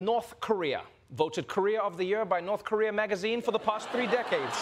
North Korea, voted Korea of the Year by North Korea magazine for the past three decades.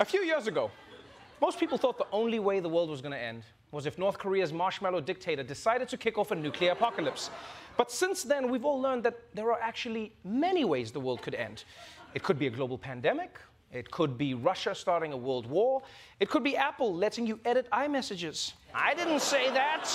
A few years ago, most people thought the only way the world was going to end was if North Korea's marshmallow dictator decided to kick off a nuclear apocalypse. But since then, we've all learned that there are actually many ways the world could end. It could be a global pandemic, it could be Russia starting a world war, it could be Apple letting you edit iMessages. I didn't say that.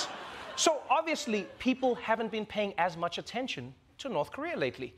So obviously, people haven't been paying as much attention to North Korea lately,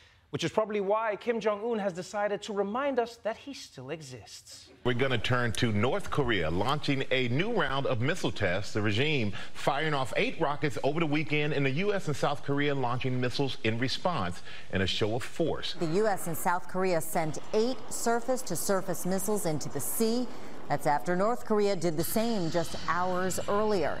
which is probably why Kim Jong un has decided to remind us that he still exists. We're going to turn to North Korea, launching a new round of missile tests. The regime firing off eight rockets over the weekend, and the U.S. and South Korea launching missiles in response in a show of force. The U.S. and South Korea sent eight surface to surface missiles into the sea. That's after North Korea did the same just hours earlier.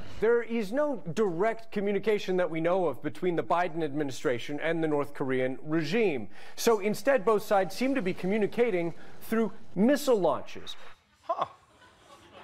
There is no direct communication that we know of between the Biden administration and the North Korean regime. So instead, both sides seem to be communicating through missile launches. Huh.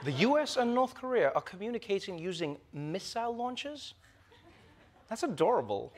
The US and North Korea are communicating using missile launches? That's adorable.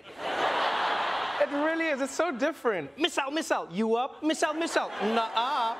it really is. It's so different. Missile, missile. You up? Missile, missile. Nah.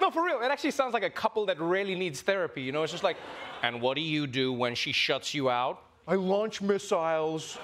No, for real. It actually sounds like a couple that really needs therapy. You know, it's just like, and what do you do when she shuts you out? I launch missiles.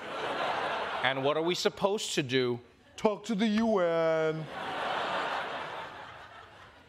And what are we supposed to do? Talk to the UN.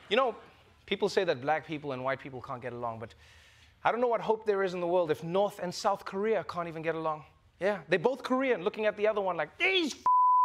You know, people say that black people and white people can't get along, but I don't know what hope there is in the world if North and South Korea can't even get along. Yeah, they're both Korean, looking at the other one like, these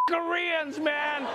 Koreans, man.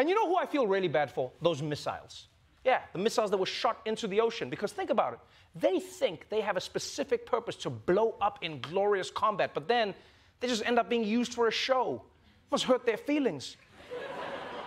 And you know who I feel really bad for? Those missiles. Yeah, the missiles that were shot into the ocean. Because think about it. They think they have a specific purpose to blow up in glorious combat, but then they just end up being used for a show. It must hurt their feelings.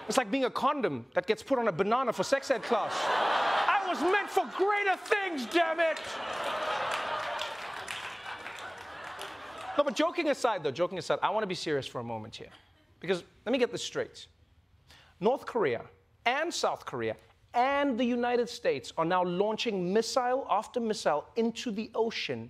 It's like being a condom that gets put on a banana for sex ed class. I was meant for greater things, damn it! No, but joking aside, though, joking aside, I want to be serious for a moment here. Because let me get this straight. North Korea and South Korea and the United States are now launching missile after missile into the ocean.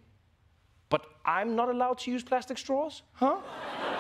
But I'm not allowed to use plastic straws? Huh?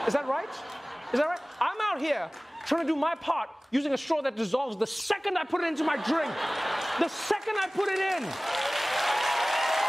Is that right? Is that right? I'm out here trying to do my part using a straw that dissolves the second I put it into my drink. The second I put it in.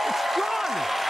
It's gone.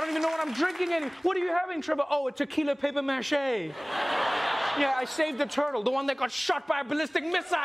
I don't even know what I'm drinking any. What are you having, Trevor? Oh, a tequila paper mache. yeah, I saved the turtle, the one that got shot by a ballistic missile.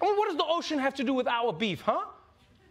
I mean, what does the ocean have to do with our beef, huh?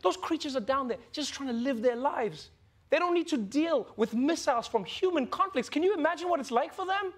Those creatures are down there just trying to live their lives. They don't need to deal with missiles from human conflicts. Can you imagine what it's like for them?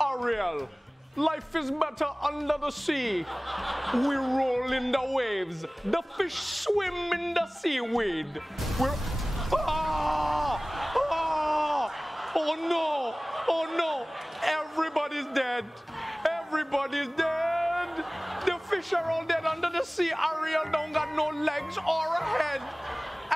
Ariel, Life is better under the sea. We roll in the waves. The fish swim in the seaweed. We're. Ah! Ah! Oh no! Oh no! Everybody's dead. Everybody's dead. The fish are all dead under the sea. Ariel don't got no legs or a head.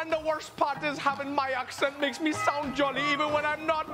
And the worst part is having my accent makes me sound jolly even when I'm not.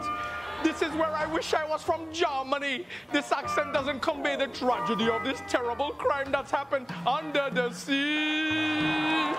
This is where I wish I was from Germany. This accent doesn't convey the tragedy of this terrible crime that's happened under the sea.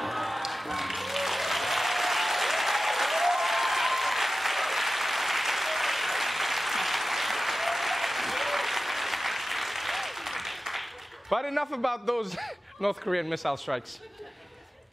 But enough about those North Korean missile strikes.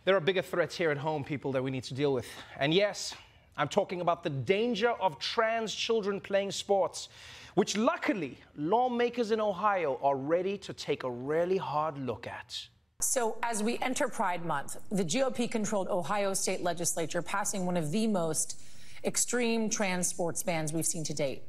There are bigger threats here at home, people, that we need to deal with. And yes, I'm talking about the danger of trans children playing sports, which luckily lawmakers in Ohio are ready to take a really hard look at. So, as we enter Pride Month, the GOP controlled Ohio state legislature passing one of the most extreme trans sports bans we've seen to date.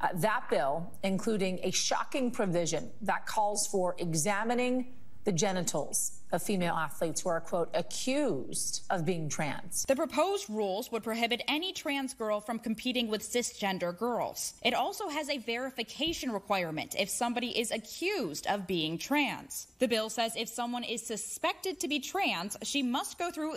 Uh, that bill, including a shocking provision that calls for examining the genitals of female athletes who are, quote, accused of being trans. The proposed rules would prohibit any trans girl from competing with cisgender girls. It also has a verification requirement if somebody is accused of being trans. The bill says if someone is suspected to be trans, she must go through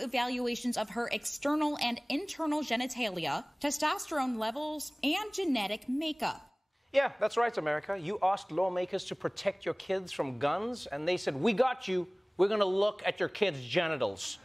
evaluations of her external and internal genitalia, testosterone levels, and genetic makeup. Yeah, that's right, America. You asked lawmakers to protect your kids from guns, and they said, We got you. we're going to look at your kid's genitals.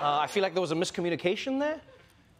Uh, I feel like there was a miscommunication there.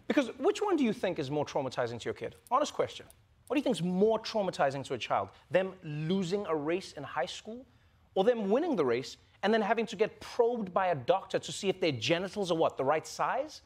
Because which one do you think is more traumatizing to your kid? Honest question. What do you think is more traumatizing to a child? Them losing a race in high school or them winning the race and then having to get probed by a doctor to see if their genitals are what, the right size?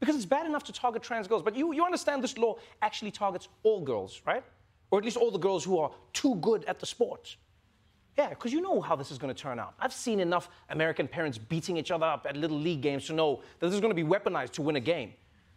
Because it's bad enough to target trans girls, but you, you understand this law actually targets all girls, right? Or at least all the girls who are too good at the sport. Yeah, because you know how this is going to turn out. I've seen enough American parents beating each other up at little league games to know that this is going to be weaponized to win a game.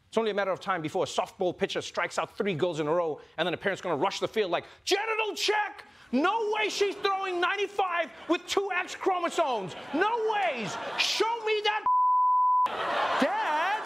It's only a matter of time before a softball pitcher strikes out three goals in a row, and then a parent's going to rush the field like, genital check! No way she's throwing 95 with two X chromosomes. No ways. Show me that. Dad?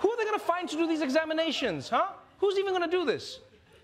Who are they going to find to do these examinations, huh? Who's even to do this?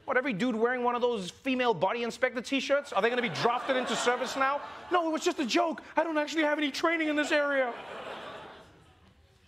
What, every dude wearing one of those female body inspector t shirts? Are they to be drafted into service now? No, it was just a joke. I don't actually have any training in this area.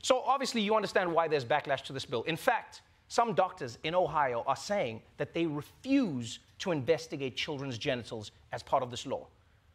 So, obviously, you understand why there's backlash to this bill. In fact, some doctors in Ohio are saying that they refuse to investigate children's genitals as part of this law.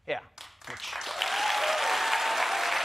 Yeah, which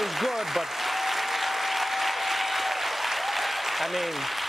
is good, but I mean,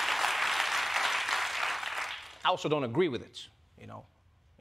I also don't agree with it. You know,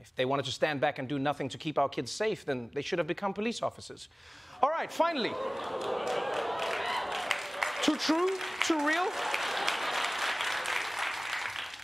if they wanted to stand back and do nothing to keep our kids safe, then they should have become police officers. All right, finally. Too true? Too real?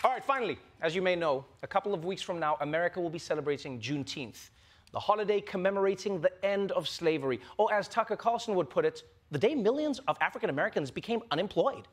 All right, finally, as you may know, a couple of weeks from now, America will be celebrating Juneteenth, the holiday commemorating the end of slavery, or as Tucker Carlson would put it, the day millions of African Americans became unemployed.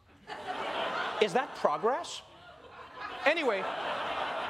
Is that progress? Anyway,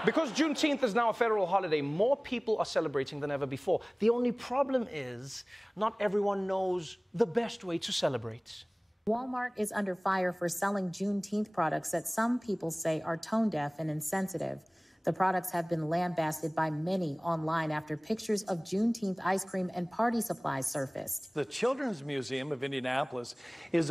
because Juneteenth is now a federal holiday, more people are celebrating than ever before. The only problem is not everyone knows the best way to celebrate. Walmart is under fire for selling Juneteenth products that some people say are tone deaf and insensitive. The products have been lambasted by many online after pictures of Juneteenth ice cream and party supplies surfaced. The Children's Museum of Indianapolis is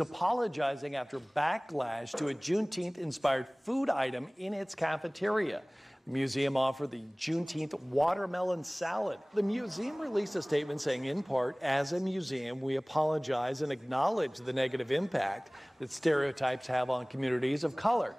apologizing after backlash to a Juneteenth inspired food item in its cafeteria. The museum offered the Juneteenth watermelon salad. The museum released a statement saying, in part, as a museum, we apologize and acknowledge the negative impact that stereotypes have on communities of color.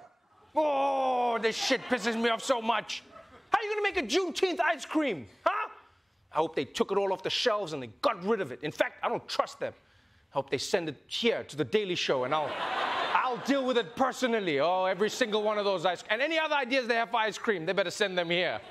Oh, this shit pisses me off so much. How are you gonna make a Juneteenth ice cream, huh? I hope they took it all off the shelves and they got rid of it. In fact, I don't trust them. I hope they send it here to the Daily Show and I'll I'll deal with it personally. Oh, every single one of those ice and any other ideas they have for ice cream, they better send them here.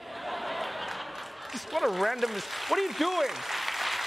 What a random what are you doing?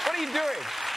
What are you doing?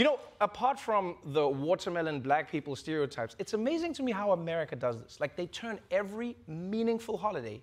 You know, apart from the watermelon black people stereotypes, it's amazing to me how America does this. Like, they turn every meaningful holiday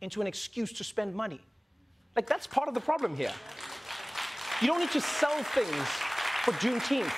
into an excuse to spend money. Like, that's part of the problem here. You don't need to sell things for Juneteenth.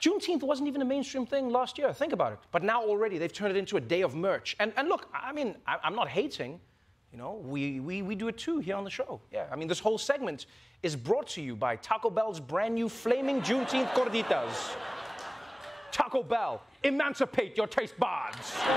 Juneteenth wasn't even a mainstream thing last year. Think about it. But now already they've turned it into a day of merch. And, and look, I mean, I, I'm not hating. You know, we, we, we do it too here on the show. Yeah, I mean, this whole segment is brought to you by Taco Bell's brand new flaming Juneteenth gorditas. Taco Bell, emancipate your taste buds. All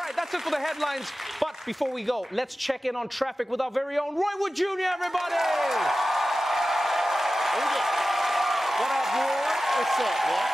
right, that's it for the headlines. But before we go, let's check in on traffic with our very own Roy Wood Jr., everybody. What up, Roy? What's up, man?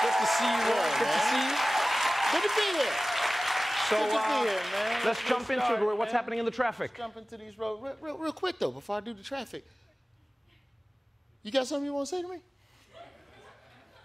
Good to see you, Roy. Good to see you. Good to be here. So Good to uh, be here, man. let's Good jump into it. What's man. happening in the traffic? Jump into these roads real, real, real quick though before I do the traffic. You got something you want to say to me?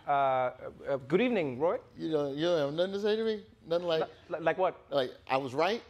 Uh, uh, good evening, Roy. You don't, you don't have nothing to say to me? Nothing like Li- like what? like I was right.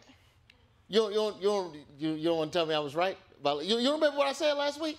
You don't, you don't, you don't, you, you don't want to tell me I was right? About, you, you remember what I said last week?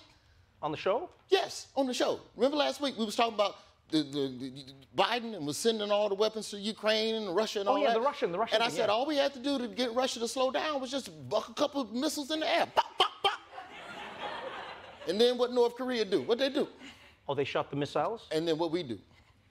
On the show? Yes, on the show. Remember last week we was talking about the, the, the, Biden and was sending all the weapons to Ukraine and Russia and Oh, all yeah, that. the Russian- the Russian And I thing, said yeah. all we had to do to get Russia to slow down was just buck a couple of missiles in the air. Pop, pop, pop. And then what North Korea do? What they do? Oh, they shot the missiles? And then what we do?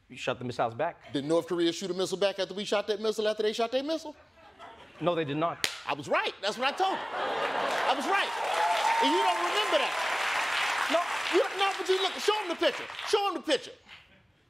You shot the missiles back? Did North Korea shoot a missile back after we shot that missile after they shot their missile? No, they did not. I was right. That's what I told you. I was right. And you don't remember that. No, you, no, but you look, show them the picture. Show them the picture.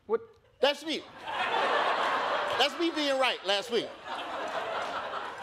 What? That's me. That's me being right last week.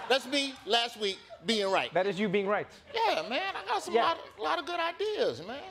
That's me last week being right. That is you being right. Yeah, man, I got some Yeah. lot, lot of good ideas, man.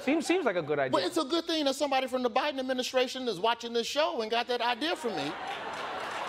Seems seems like a good idea. But it's a good thing that somebody from the Biden administration is watching this show and got that idea from me.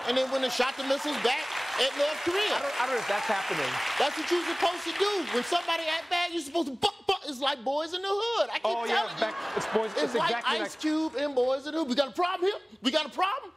And then when they shot the missiles back at North Korea. I don't, I don't know if that's happening. That's what you're supposed to do. When somebody act bad, you're supposed to buck, buck. It's like boys in the hood. I keep Oh, yeah, telling back- you. it's boys- it's like exactly Ice like- Cube and boys in the hood. We got a problem here? We got a problem?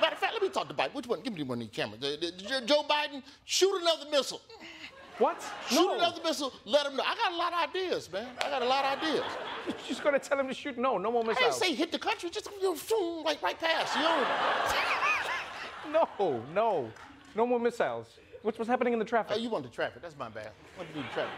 Matter of fact, let me talk to Biden. Which one? Give me the one of these cameras. The- the- Joe Biden, shoot another missile. What? Shoot no. another missile. Let him know. I got a lot of ideas, man. I got a lot of ideas. You're just gonna tell him to shoot. No, no more missiles. I didn't say hit the country. Just you know, like right past. You know. No, no, no more missiles. What's what's happening in the traffic? Oh, you want the traffic? That's my bad. What to do the traffic?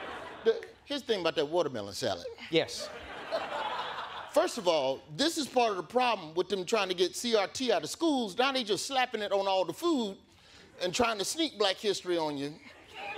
The, here's the thing about that watermelon salad. yes. First of all, this is part of the problem with them trying to get CRT out of schools. Now they just slapping it on all the food and trying to sneak black history on you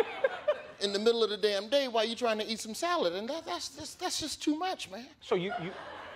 in the middle of the damn day while you're trying to eat some salad. And that, that's, that's, that's just too much, man. So you you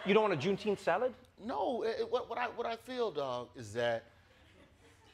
you don't want a Juneteenth salad? No, it, it- what, what, I, what I feel, dog, is that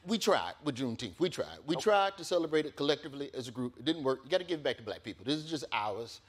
we tried with Juneteenth. We tried. We tried to celebrate it collectively as a group. It didn't work. You got to give it back to black people. This is just ours,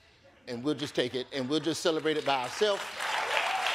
and we'll just take it and we'll just celebrate it by ourselves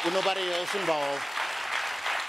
with nobody else involved.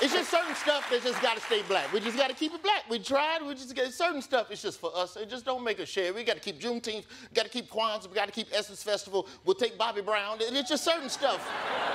It's just certain stuff that just got to stay black. We just got to keep it black. We tried. We just get certain stuff. It's just for us. It just don't make us share. We got to keep Juneteenth. We Got to keep Kwanzaa. We got to keep Essence Festival. We'll take Bobby Brown. And It's just certain stuff.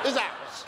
It's ours.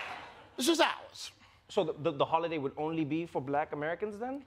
It's just ours. So the, the, the holiday would only be for Black Americans then?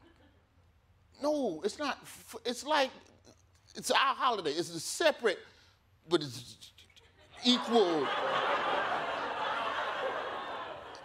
No, it's not. It's like it's our holiday. It's a separate, but it's equal.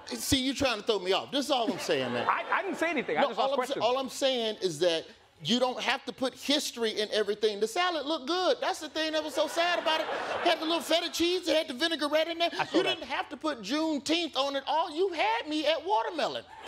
See, you're trying to throw me off. This is all I'm saying, man. I, I didn't say anything. I No, just all, asked I'm, questions. all I'm saying is that you don't have to put history in everything. The salad looked good. That's the thing that was so sad about it. It had the little feta cheese, it had the vinaigrette in there. You that. didn't have to put Juneteenth on it all. You had me at watermelon.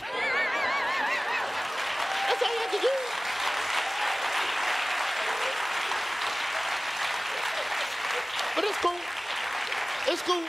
That's all you had to do. But it's cool. It's cool.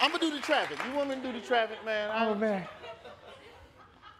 I'm gonna do the traffic. You want me to do the traffic, man? Oh, I- oh man.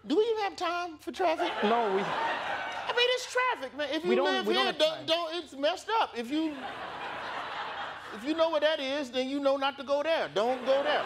do we even have time for traffic? No, we. I mean, it's traffic, man. If you live don't here, don't, don't, it's messed up. If you if you know what that is, then you know not to go there. Don't go there.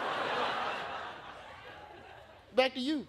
Back to you.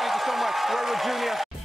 Thank you so much, Roy Jr.